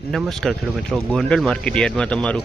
નમસ્કાર ખેડૂત મિત્રો ગોંડલ માર્કેટ યાર્ડમાં તમારું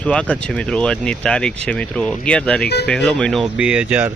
સ્વાગત છે મિત્રો. આજની તારીખ છે મિત્રો અગિયાર તારીખ પહેલો મહિનો બે હજાર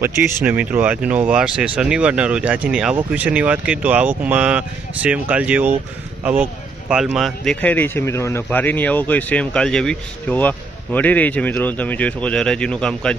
પચીસને મિત્રો. આજનો વાર છે શનિવારના રોજ. આજની આવક વિશેની વાત કરીએ તો આવકમાં સેમ કાલ જેવો આવક પાલમાં દેખાઈ રહી છે મિત્રો. અને ભારીની આવક હોય સેમ કાલ જેવી જોવા મળી રહી છે મિત્રો. તમે જોઈ શકો છો હરાજીનું કામકાજ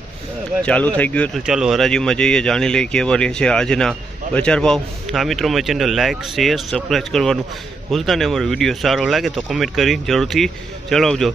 ચાલુ થઈ ગયું તો ચાલો હરાજીમાં જઈએ જાણી લઈએ કેવા રહે છે આજના બજાર ભાવ. આ મિત્રો, મારી ચેનલ લાઇક શેર સબસ્ક્રાઈબ કરવાનું ભૂલતા નહીં. અમારો વીડિયો સારો લાગે તો કમેન્ટ કરી જરૂરથી જણાવજો.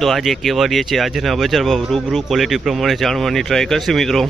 તો આજે કેવાડીએ છીએ આજના બજાર ભાવ રૂબરૂ ક્વોલિટી પ્રમાણે જાણવાની ટ્રાય કરશે મિત્રો.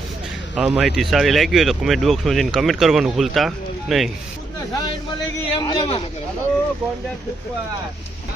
આ માહિતી સારી લાગી હોય તો કમેન્ટ બોક્સમાં જઈને કમેન્ટ કરવાનું ભૂલતા નહીં.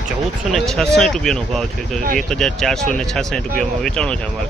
ચૌદસો ને છસાઠ રૂપિયાનો ભાવ છે તો એક હજાર ચારસો ને છાસઠ રૂપિયામાં વેચાણો છે અમારે.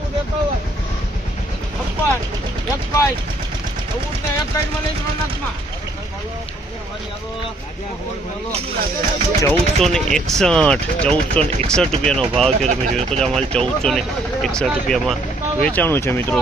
ચૌદસો ને એકસઠ, ચૌદસો ને એકસઠ રૂપિયાનો ભાવ છે, તમે જોયો તો અમારે ચૌદસો ને એકસઠ રૂપિયામાં વેચાણું છે, મિત્રો.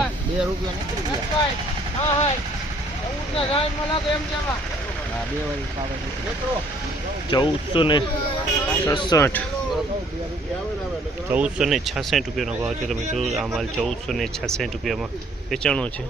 ચૌદસો ને છસઠ, ચૌદસો ને છાસઠ રૂપિયાનો ભાવ છે, તમે જોયું આ માલ ચૌદસો ને છાસઠ રૂપિયામાં વેચાણો છે.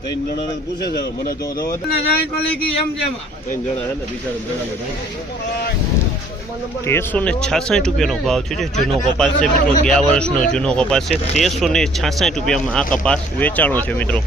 ત્રણ જણાને પૂછે છે મને તો ત્રણ જણા હે ને બિચારા જણા તેરસો ને છાસઠ રૂપિયાનો ભાવ છે જે જૂનો કપાસ છે. મિત્રો ગયા વર્ષનો જૂનો કપાસ છે. તેરસો ને છાસઠ રૂપિયામાં આ કપાસ વેચાણો છે મિત્રો.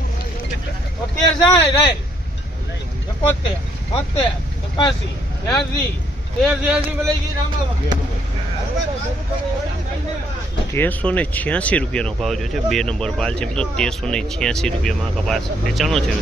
તેરસો ને છ્યાસી રૂપિયાનો ભાવ જો છે, બે નંબર પાલ છે તો તેરસો ને છ્યાસી રૂપિયામાં કપાસ વેચાણો છે.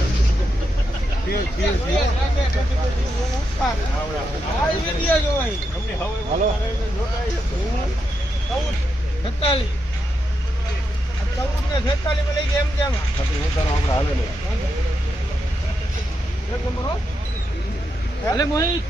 હાલે મોહિત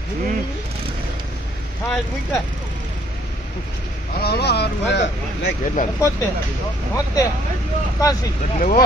હા મૂક્યા કેટલા વો.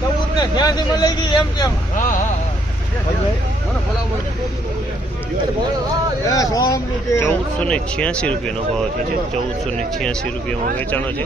ચૌદ ને છ્યાસી માં લઈ ગઈ એમ કેમ ચૌદસો ને છ્યાસી રૂપિયાનો ભાવ છે ચૌદસો ને છ્યાસી રૂપિયામાં વેચાણો છે.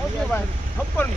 છપ્પન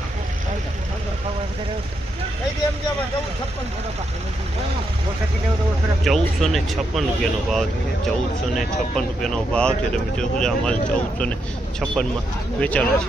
ચૌદસો ને છપ્પન રૂપિયાનો ભાવ છે ચૌદસો ને છપ્પન રૂપિયાનો ભાવ છે તમે જોશો છો આ ચૌદસો ને છપ્પનમાં વેચાણો છે.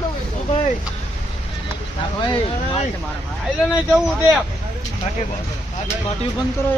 બંધ કરો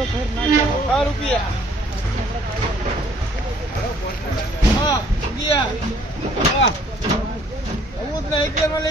રૂપિયા હા ગયા હા ચૌદ ને અગિયારમાં લઈ ગઈ રામામાં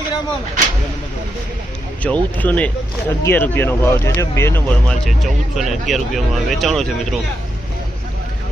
ચૌદસો ને અગિયાર રૂપિયાનો ભાવ છે. બે નંબર માલ છે ચૌદસો ને અગિયાર રૂપિયામાં વેચાણો છે મિત્રો.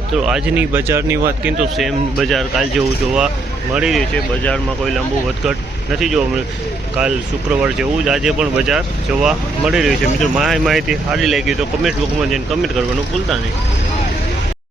તો આજની બજારની વાત કરીએ તો સેમ બજાર કાલ જેવું જોવા મળી રહ્યું છે. બજારમાં કોઈ લાંબુ વધઘટ નથી જોવા મળ્યું. કાલ શુક્રવાર જેવું જ આજે પણ બજાર જોવા મળી રહ્યું છે. મિત્રો માહિતી સારી લાગી તો કમેન્ટ બોક્સમાં જઈને કમેન્ટ કરવાનું ભૂલતા નહીં.